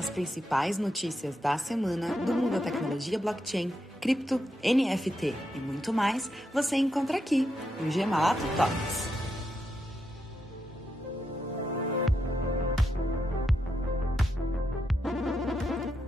As principais notícias da semana do mundo da tecnologia blockchain, cripto, NFT e muito mais você encontra aqui no Gemalato Talks.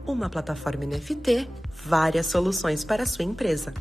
Uma plataforma NFT, várias soluções para a sua empresa.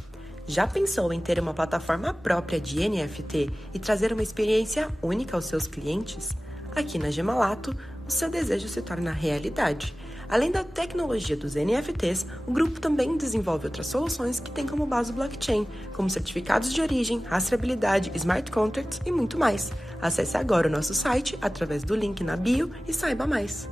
Já pensou em ter uma plataforma própria de NFT e trazer uma experiência única aos seus clientes? Aqui na Gemalato, o seu desejo se torna realidade. Além da tecnologia dos NFTs, o grupo também desenvolve outras soluções que têm como base o blockchain, como certificados de origem, rastreabilidade, smart contracts e muito mais. Acesse agora o nosso site através do link na bio e saiba mais.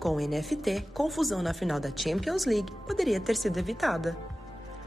Com o NFT, confusão na final da Champions League poderia ter sido evitada.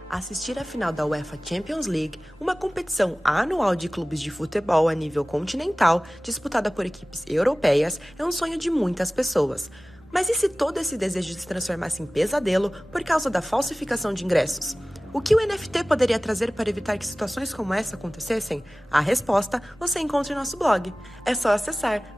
Assistir a final da UEFA Champions League, uma competição anual de clubes de futebol a nível continental, disputada por equipes europeias, é um sonho de muitas pessoas. Mas e se todo esse desejo se transformasse em pesadelo por causa da falsificação de ingressos? O que o NFT poderia trazer para evitar que situações como essa acontecessem? A resposta você encontra em nosso blog. É só acessar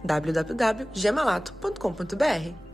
www.gemalato.com.br.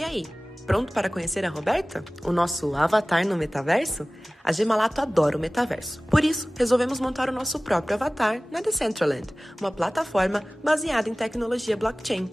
E aí, pronto para conhecer a Roberta? O nosso avatar no metaverso? A Gemalato adora o metaverso. Por isso, resolvemos montar o nosso próprio avatar na Decentraland, uma plataforma baseada em tecnologia blockchain.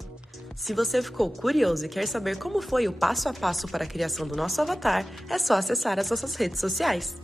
Se você ficou curioso e quer saber como foi o passo a passo para a criação do nosso avatar, é só acessar as nossas redes sociais.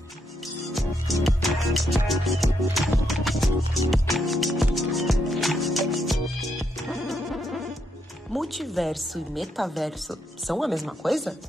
Multiverso e metaverso são a mesma coisa?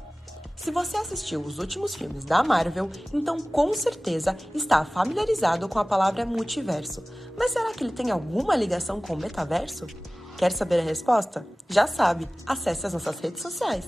Se você assistiu os últimos filmes da Marvel, então com certeza está familiarizado com a palavra multiverso. Mas será que ele tem alguma ligação com o metaverso? Quer saber a resposta? Já sabe, acesse as nossas redes sociais.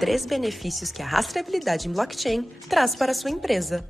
Três benefícios que a rastreabilidade em blockchain traz para a sua empresa.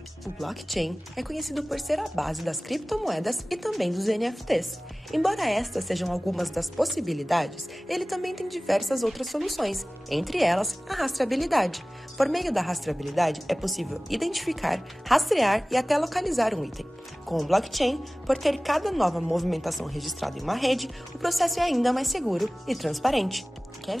O blockchain é conhecido por ser a base das criptomoedas e também dos NFTs. Embora estas sejam algumas das possibilidades, ele também tem diversas outras soluções, entre elas a rastreabilidade. Por meio da rastreabilidade, é possível identificar, rastrear e até localizar um item. Com o blockchain, por ter cada nova movimentação registrada em uma rede, o processo é ainda mais seguro e transparente. Quer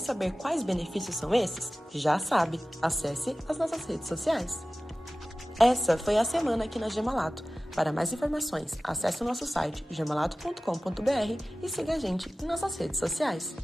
saber quais benefícios são esses? Já sabe, acesse as nossas redes sociais. Essa foi a semana aqui na Gemalato. Para mais informações, acesse o nosso site gemalato.com.br e siga a gente em nossas redes sociais.